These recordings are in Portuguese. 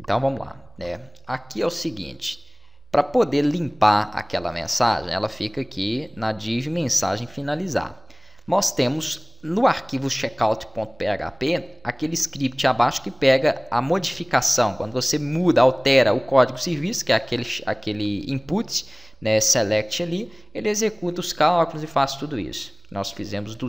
Então vamos lá. Né? Aqui é o seguinte. Para poder limpar aquela mensagem, ela fica aqui na div mensagem finalizar. Nós temos no arquivo checkout.php aquele script abaixo que pega a modificação. Quando você muda, altera o código serviço, que é aquele, aquele input, né, select ali, ele executa os cálculos e faz tudo isso. Nós fizemos do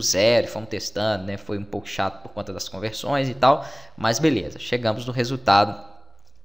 zero, fomos testando, né, foi um pouco chato por conta das conversões e tal, mas beleza, chegamos no resultado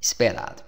esperado.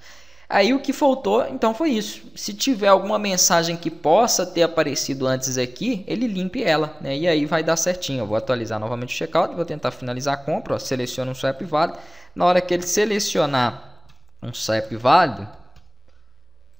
Aí o que faltou, então, foi isso. Se tiver alguma mensagem que possa ter aparecido antes aqui, ele limpe ela, né? E aí vai dar certinho. Eu vou atualizar novamente o checkout, vou tentar finalizar a compra, ó, seleciona um swap válido. Na hora que ele selecionar um swap válido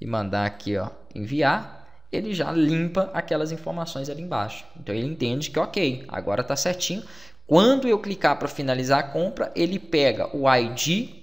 e mandar aqui, ó, enviar, ele já limpa aquelas informações ali embaixo. Então ele entende que ok, agora está certinho. Quando eu clicar para finalizar a compra, ele pega o ID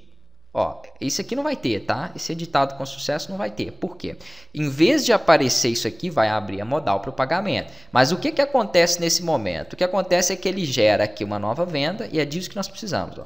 Ó, isso aqui não vai ter, tá? Esse editado com sucesso não vai ter. Por quê? Em vez de aparecer isso aqui, vai abrir a modal para o pagamento. Mas o que, que acontece nesse momento? O que acontece é que ele gera aqui uma nova venda e é disso que nós precisamos. Ó.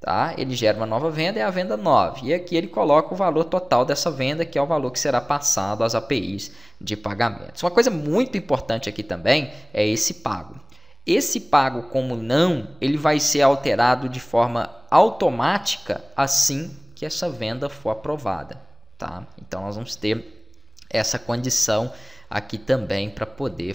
Tá? Ele gera uma nova venda é a venda 9. E aqui ele coloca o valor total dessa venda, que é o valor que será passado às APIs de pagamento. Uma coisa muito importante aqui também é esse pago. Esse pago como não, ele vai ser alterado de forma automática assim que essa venda for aprovada, tá? Então nós vamos ter essa condição aqui também para poder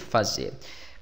fazer.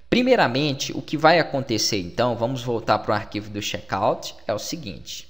Primeiramente, o que vai acontecer então, vamos voltar para o arquivo do checkout, é o seguinte.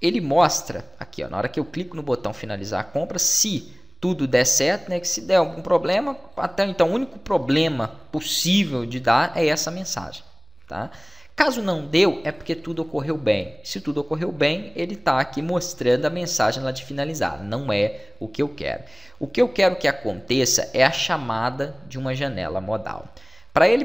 Ele mostra aqui, ó, na hora que eu clico no botão finalizar a compra, se tudo der certo, né? Que se der algum problema, até então o único problema possível de dar é essa mensagem, tá? Caso não deu, é porque tudo ocorreu bem. Se tudo ocorreu bem, ele está aqui mostrando a mensagem lá de finalizar. Não é o que eu quero. O que eu quero que aconteça é a chamada de uma janela modal. Para ele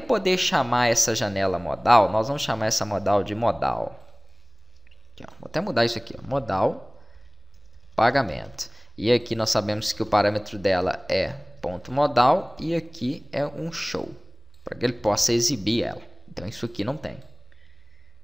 poder chamar essa janela modal, nós vamos chamar essa modal de modal. Aqui, vou até mudar isso aqui, ó. modal pagamento. E aqui nós sabemos que o parâmetro dela é ponto modal e aqui é um show, para que ele possa exibir ela. Então isso aqui não tem.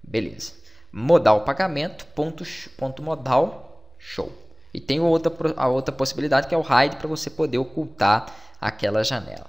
Beleza. Modal pagamento, ponto, ponto modal, show. E tem outra, a outra possibilidade que é o hide para você poder ocultar aquela janela.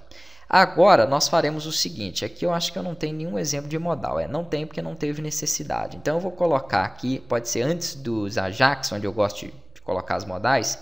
Agora nós faremos o seguinte, aqui eu acho que eu não tenho nenhum exemplo de modal, é, não tem porque não teve necessidade. Então eu vou colocar aqui, pode ser antes dos Ajax, onde eu gosto de colocar as modais,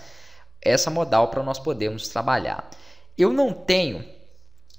essa modal para nós podermos trabalhar. Eu não tenho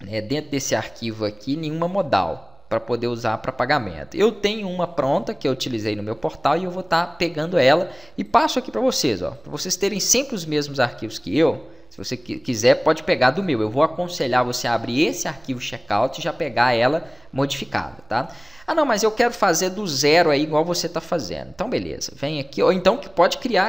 né, dentro desse arquivo aqui nenhuma modal para poder usar para pagamento. Eu tenho uma pronta que eu utilizei no meu portal e eu vou estar tá pegando ela e passo aqui para vocês, ó, para vocês terem sempre os mesmos arquivos que eu. Se você quiser, pode pegar do meu. Eu vou aconselhar você a abrir esse arquivo checkout e já pegar ela modificada, tá? Ah, não, mas eu quero fazer do zero aí, igual você está fazendo. Então, beleza. Vem aqui. Ou então que pode criar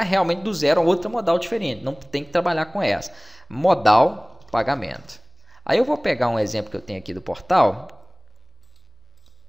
realmente do zero outra modal diferente. Não tem que trabalhar com essa. Modal pagamento. Aí eu vou pegar um exemplo que eu tenho aqui do portal.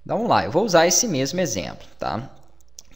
Vamos lá, eu vou usar esse mesmo exemplo, tá?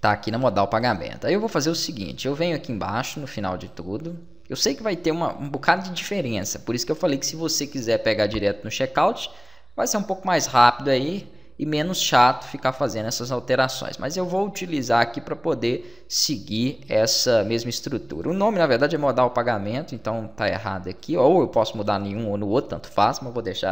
Tá aqui na modal pagamento. Aí eu vou fazer o seguinte, eu venho aqui embaixo, no final de tudo. Eu sei que vai ter uma, um bocado de diferença, por isso que eu falei que se você quiser pegar direto no checkout, vai ser um pouco mais rápido aí e menos chato ficar fazendo essas alterações. Mas eu vou utilizar aqui para poder seguir essa mesma estrutura. O nome, na verdade, é modal pagamento, então tá errado aqui. Ou eu posso mudar nenhum ou no outro, tanto faz, mas vou deixar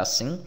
assim.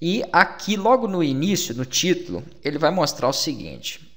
E aqui, logo no início, no título, ele vai mostrar o seguinte.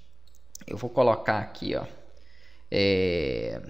Eu vou colocar aqui, ó, é,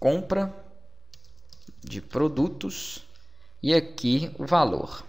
compra de produtos e aqui o valor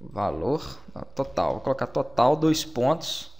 valor total. Vou colocar total dois pontos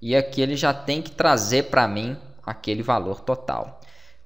e aqui ele já tem que trazer para mim aquele valor total.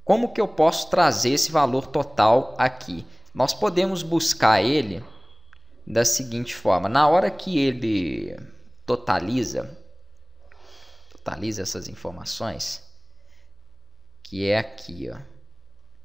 Como que eu posso trazer esse valor total aqui? Nós podemos buscar ele da seguinte forma: na hora que ele totaliza, totaliza essas informações, que é aqui, ó.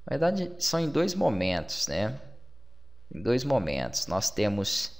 Na verdade, são em dois momentos, né? Em dois momentos. Nós temos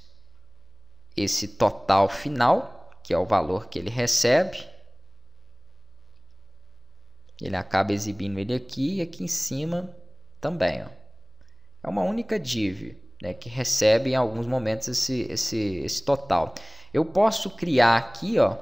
esse total final, que é o valor que ele recebe. Ele acaba exibindo ele aqui e aqui em cima também. Ó. É uma única div né, que recebe em alguns momentos esse, esse, esse total. Eu posso criar aqui ó,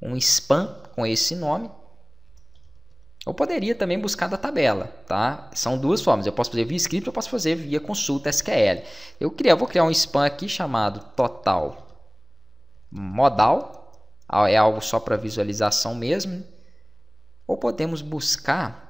um spam com esse nome. Eu poderia também buscar da tabela, tá? São duas formas. Eu posso fazer via script, eu posso fazer via consulta SQL. Eu, criar, vou criar um spam aqui chamado total modal. É algo só para visualização mesmo. Ou podemos buscar,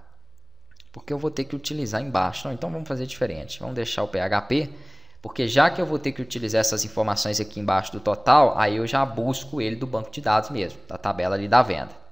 porque eu vou ter que utilizar embaixo. então vamos fazer diferente. Vamos deixar o PHP, porque já que eu vou ter que utilizar essas informações aqui embaixo do total, aí eu já busco ele do banco de dados mesmo, da tabela ali da venda.